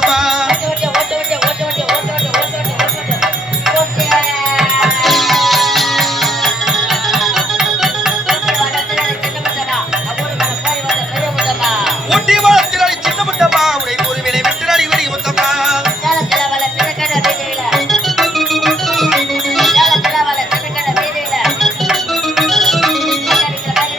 مرحبا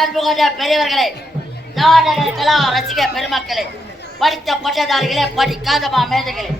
அன்பு கொண்ட பெரியவர்களே நாடக ரசிக பெருமக்களே படித்த பட்டதாரிகளே படிக்காதமா மேதைகளே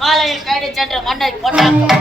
காலையில் கைது சென்ற மண்ணை பொன்னாக்கும்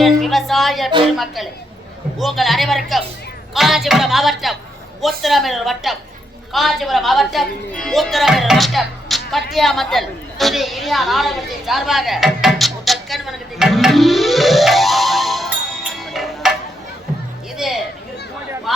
என் விவசாய பெருமக்களே உங்கள் அனைவருக்கும் காஞ்சிபுரம் மாவட்டம் உத்தரமேரூர் வட்டம் காஞ்சிபுரம் மாவட்டம் உத்தரமேரூர் வட்டம் பட்டியாமந்தல் ஸ்ரீ இரியா நாடகத்தின் சார்பாக முதற்கண் வணக்கத்தை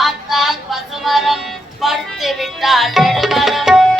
பார்த்தால் பசுமரம் படுத்து விட்டால் நெடுமரம்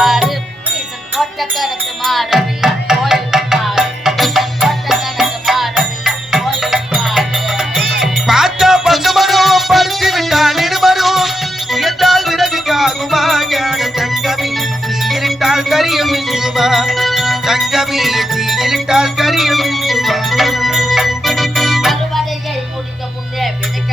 மாறு ஈசன் கோட்டக்கருக்கு மாறவில்லை.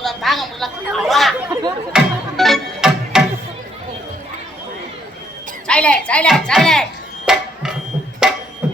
ஏதாவது தேவடா பத்தோதா தாங்க முடியல அவா. சைலண்ட் சைலண்ட் சைலண்ட்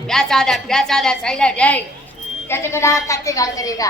பேசாத பேசாத சைலண்ட் டேய் எதுக்குடா கத்தி கலக்குறீங்க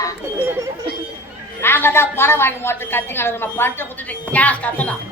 நாங்க தான் பணம் வாங்கி போட்டு கத்தி கலக்குறோம் பணத்தை கொடுத்துட்டு கேஸ் கத்தலாம்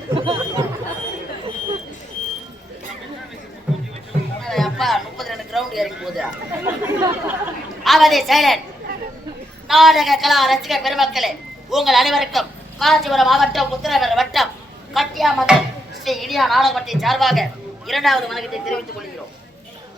அப்பா முப்பத்தி ரெண்டு கிரவுண்ட் இறங்கி போகுது ஆவதே சைலண்ட் நாடக கலா ரசிக பெருமக்களே உங்கள் அனைவருக்கும் காஞ்சிபுரம் மாவட்டம் உத்தரவர் வட்டம் கட்டியாமதல் ஸ்ரீ இடியா நாடகமன்றி சார்பாக இரண்டாவது வணக்கத்தை தெரிவித்துக் கொள்கிறோம்.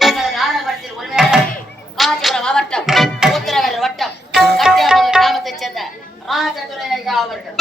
எங்களது நாடகமன்றத்தில் ஒருவேளை காஞ்சிபுரம் மாவட்டம் உத்தரவர் வட்டம் கட்டியாமதல் கிராமத்தைச் சேர்ந்த ராஜதுரை அவர்கள்.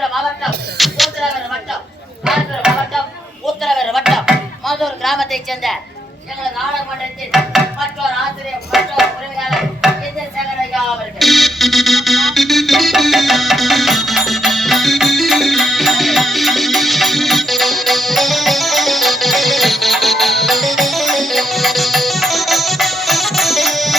காஞ்சிபுரம் மாவட்டம் உத்தரவர் வட்டம் காஞ்சிபுரம் மாவட்டம் உத்தரவர் வட்டம். மதுர் கிராமத்தைச் சேர்ந்த எங்களது நாடகமன்றத்தில் மற்றொரு ஆசிரியர் மற்றொரு உரிமையாளர் இந்த சேகரையா அவர்கள்.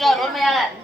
மற்றொரு உண்மையாளர்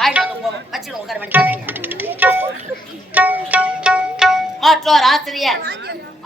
பீடி வந்து போவோம் உட்கார மற்றொரு ஆசிரியர்.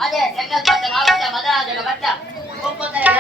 அதே செங்கல்பட்டு மாவட்ட மதுராந்தக வட்டம் முப்பத்தரை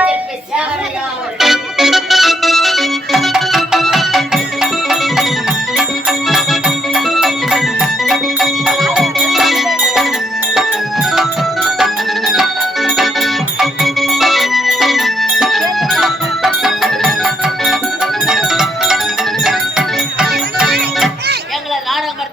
சேர்ந்த சேகரையா அவர்கள்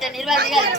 மாவட்ட நிர்வாகிகள்.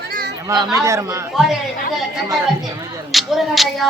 முருகனையா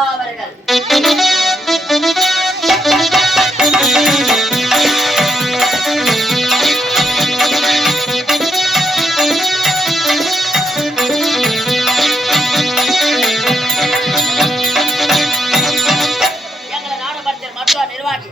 நிர்வாகி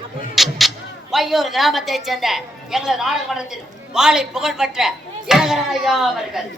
வையூர் கிராமத்தைச் சேர்ந்த எங்களது நாடாளுமன்றத்தில் வாழை புகழ்பெற்ற தியாகராஜா அவர்கள்.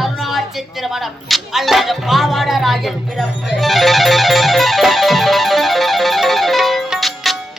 கருணாட்சி திருமணம் அல்லது பாவாடராஜன் பிறப்பு.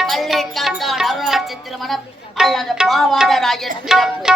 கல்லை காத்தான் அருணாட்சி திருமணம் அல்லது பாவாடராஜன் பிறப்பு.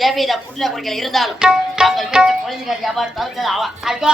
எவ்வித புள்ள குடிகள் இருந்தாலும் நாங்கள் வீட்டு குழந்தைகள் வியாபாரத்தாலும் சரி அவன் ஐயோ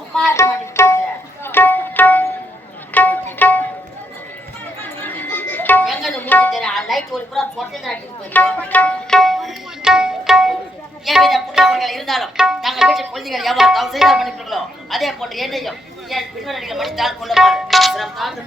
அம்மா இருக்க லைட் ஒரு பூரா பொட்டை நாட்டிட்டு போயிருக்கோம் எவ்வித புள்ள இருந்தாலும் நாங்கள் வீட்டு குழந்தைகள் வியாபாரத்தாலும் செய்தால் பண்ணிட்டு அதே போட்டு என்னையும் என் பின்வரணிகள் மடித்தால் கொண்டு சிறப்பாக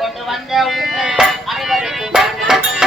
கொண்டு வந்த உங்கள் அனைவருக்கும்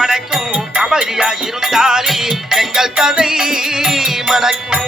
படைக்கும் கபடியா இருந்தாலே எங்கள் கதை மணக்கும்.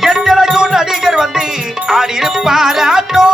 எத்தனையோ நடிகர் வந்து ஆடியிருப்பாராட்டோ